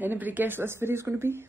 Anybody guess what this video is going to be?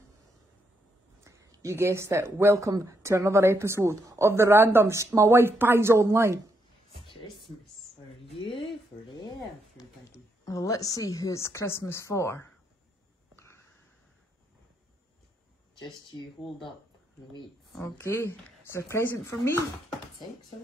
You guessed it. Welcome to another episode of the Random Sh- My Wife Buys Online. It's Christmas for you, for everybody. Well, let's see who it's Christmas for. Just you hold up and wait. Okay, it's a present for me. I think so.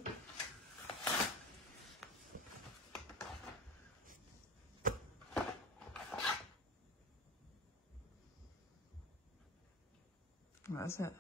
What is it?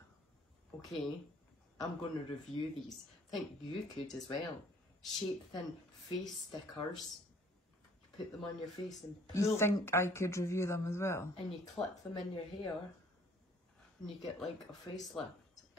Okay, I'm going to review these. I think you could as well. Shape thin face stickers. You Put them on your face and pull. You think I could review them as well? and you clip them in your hair and you get like a facelift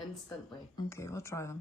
instantly. Okay, we'll try them.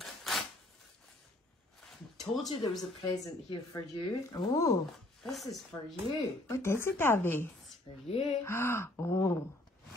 Told you there was a present here for you. Oh, This is for you. what is it, Abbie? It's for you. oh.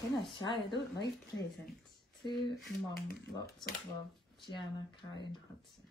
Kind of shy. I don't like presents. To mum, lots of love. Gianna, Kai, and Hudson.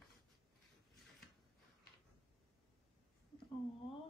Aww.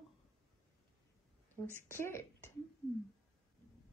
It's cute. Hmm.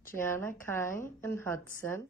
Gianna, Kai, and Hudson,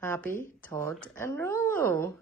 Abbie, Todd, and Rollo.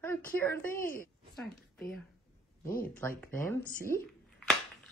How cute are they? Thank bear. You'd like them, see?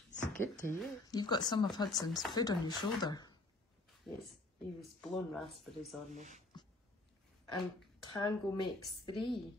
It's good to you. You've got some of Hudson's food on your shoulder. Yes, he was blowing raspberries on me. And Tango makes three.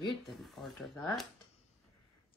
You didn't order that.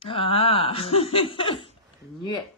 Ah. Knew it.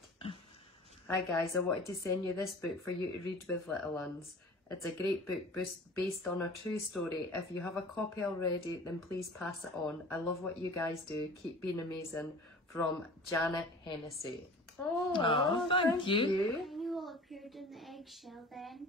Hi guys, I wanted to send you this book for you to read with little ones. It's a great book based on a true story. If you have a copy already, then please pass it on. I love what you guys do. Keep being amazing. From Janet Hennessy. Oh, Aw, thank you. You all appeared in the eggshell then.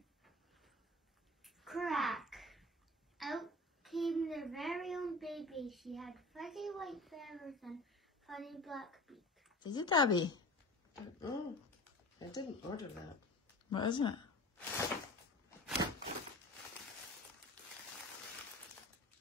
Crack. Out came their very own baby. She had fuzzy white feathers and funny black beak. is it, Abbie? Mm, I didn't order that. What is it?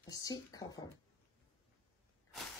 A seat cover.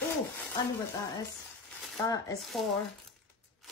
Oh, I know what that is. That is for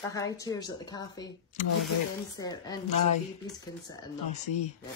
the high chairs at the cafe. Oh, you can right. insert in Aye. babies can sit in them. I see. Yeah.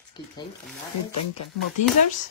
It's good thinking, that Good is. thinking. Maltesers?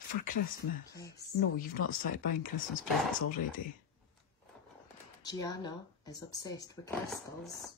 For Christmas? Yes. No, you've not started buying Christmas presents already. Gianna is obsessed with crystals.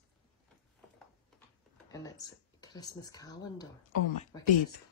And it's Christmas calendar. Oh my, babe, Christmas.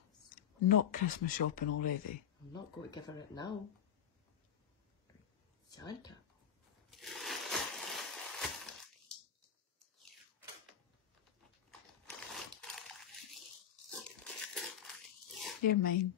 not Christmas shopping already. I'm not going to give her it now. Santa. You're mine.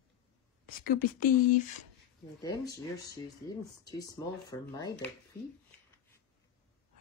Scooby Steve. Yeah, them's your shoes. Them's too small for my big feet.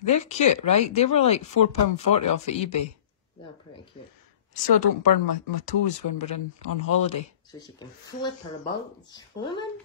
They're cute, right? They were like £4.40 off at eBay. They're pretty cute. So I don't burn my, my toes when we're in, on holiday. So she can flip her about swimming.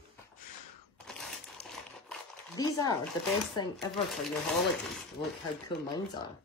These are the best thing ever for your holidays. Look how cool mine are.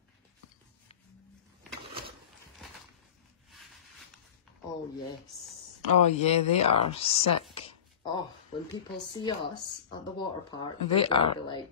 Oh yes. Oh yeah, they are sick. Oh, when people see us at the water park, They be like,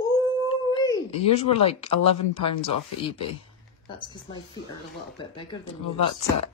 "Ooh!" Yours were like £11 off at eBay. That's because my feet are a little bit bigger than Well, yours. that's it.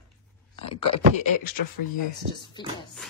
I got to pay extra for you. It's just fitness.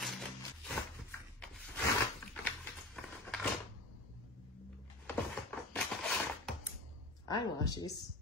Eyelashes.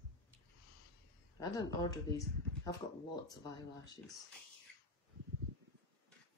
I didn't order these. I've got lots of eyelashes.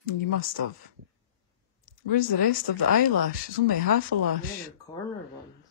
You must have. Where's the rest of the eyelash? It's only half a lash. they're corner ones.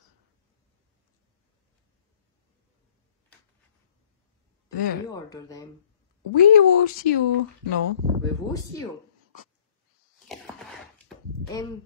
There. You order them. We will see you. No. We will see you. Um,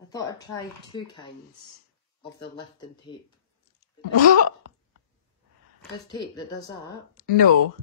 I thought I'd try two kinds of the lifting tape. What? This tape that does that, No.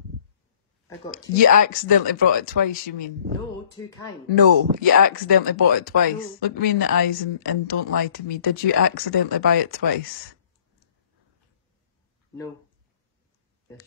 I got two. You accidentally brought it twice, you mean? No, two kinds. No, you accidentally bought it twice. Look me in the eyes and, and don't lie to me. Did you accidentally buy it twice? No.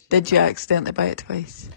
Did you accidentally buy it twice?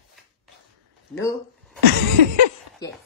No. yes.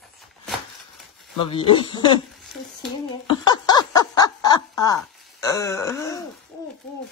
Love you. It. Oh, oh.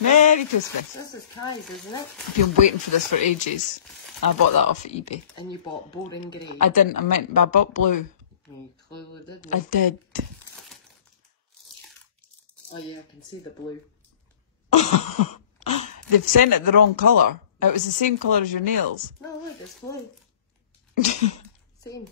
Merry Christmas. This is Kai's, isn't it? I've been waiting for this for ages. I bought that off of eBay. And you bought boring grey. I didn't. I meant I bought blue. You clearly didn't. I did. Oh yeah, I can see the blue. They've sent it the wrong colour. It was the same colour as your nails. No, look, it's blue. Same.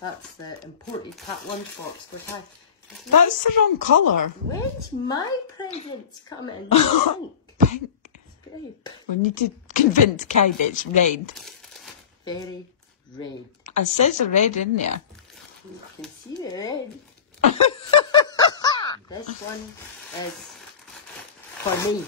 That's the imported pat lunchbox for Kai. That's the wrong colour. When's my presents coming? Pink. Pink. Grape. We need to convince Kai that it's red. Very red. It says a red in there. You can see the red. this one is for me.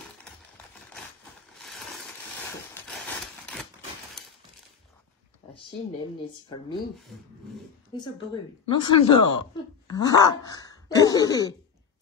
I seen them, it's for me. These are blue. No, they're not.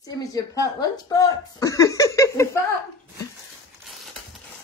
Same as your pet lunchbox. In fact,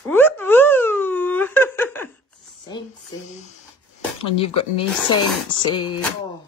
woo woo. same, same. and you've got no sense. eh? Oh.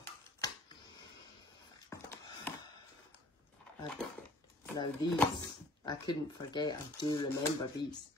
Now these, I couldn't forget. I do remember these.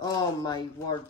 Oh my word.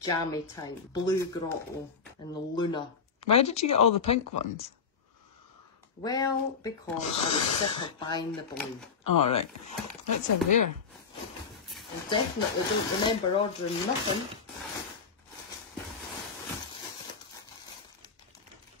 Jammy time. Blue Grotto and the Luna. Why did you get all the pink ones? Well, because I was sick of buying the blue. All right. Let's have there. I definitely don't remember ordering nothing.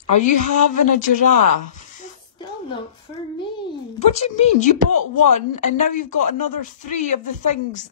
Are you having a giraffe? Still not for me. What do you mean? You bought one and now you've got another three of the things.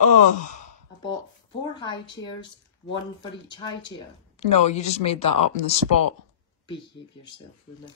Oh, I bought four high chairs, one for each high chair. no, you just made that up on the spot. Behave yourself, Luna.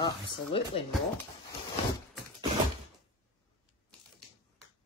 Absolutely not.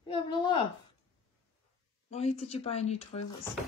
You having a laugh? Why did you buy a new toilet seat?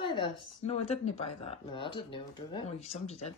Buy this? No, I didn't buy that. No, I didn't order it. Oh, somebody did.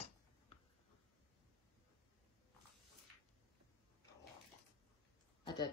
I did.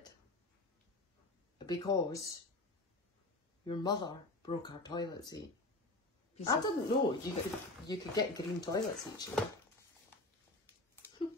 Because your mother broke our toilet seat. Piece I didn't know you could you could get green toilet seats. You know?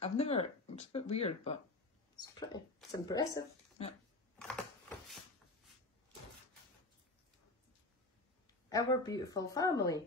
I've never. It's a bit weird, but It's pretty. It's impressive. Our beautiful family.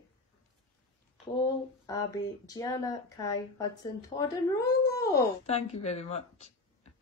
Cole, Abbie, Gianna, Kai, Hudson, Todd and Rollo. Thank you very much.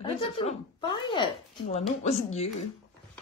I didn't from? buy it. Well, I know it wasn't you.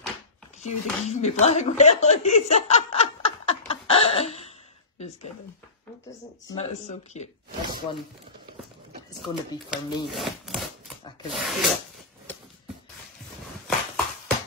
'Cause you would have given me black wellies. Just kidding. It doesn't say. That is so cute. This one is going to be for me. I can feel it.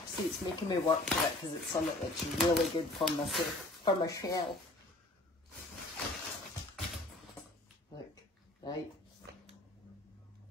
See, it's making me work for it because it's something that's really good for myself, for my shell. Look, right.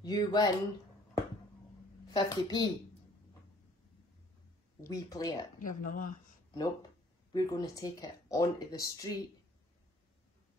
You win 50p. We play it. You having a laugh? Nope. We're going to take it onto the street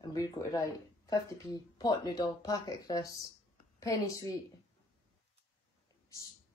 and we're going to write 50p, pot noodle, packet crisps, penny sweet,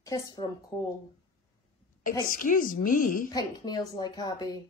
kiss from Cole, Excuse me. pink nails like Abbie,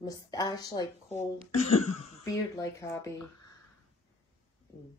moustache like Cole, beard like Abbie. Mm.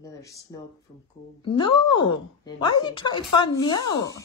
Another snog from Cole. No. Me Why are you trying to find me out?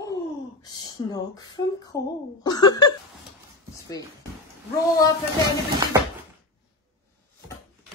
Oh, snog from Cole. Sweet. Roll up if anybody.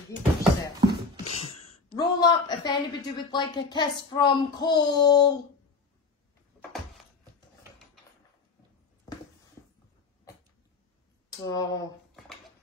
Behave yourself. Roll up if anybody would like a kiss from Cole.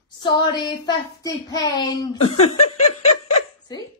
Sorry, 50 pence. see?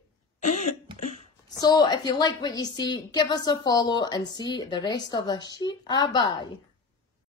So if you like what you see, give us a follow and see the rest of the shit I ah, buy.